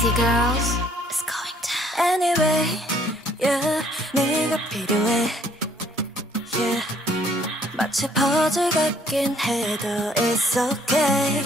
Sexy girls, it's going down. Anyway, yeah, 네가 필요해. Yeah, 마치 퍼즐 같긴 해도 it's okay.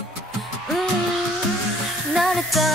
음, 나를 떠.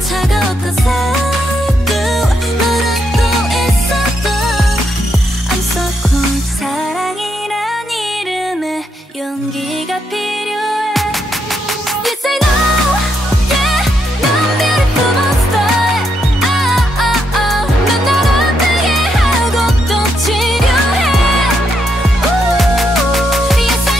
차가웠던 사랑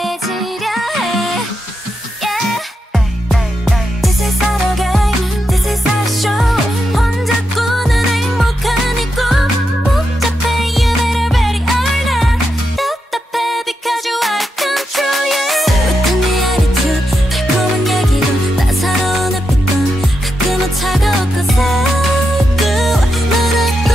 깨지려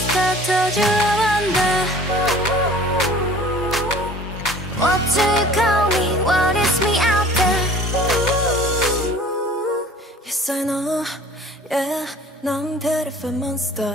First I told you I wonder What do you call me? What is me out there? Yes I know, yeah 넌 beautiful monster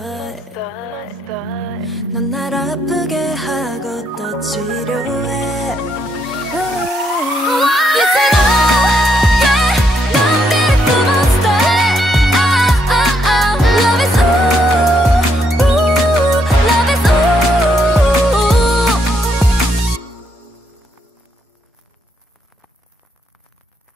넌날 아프게 하고 또 치료해